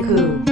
Haiku.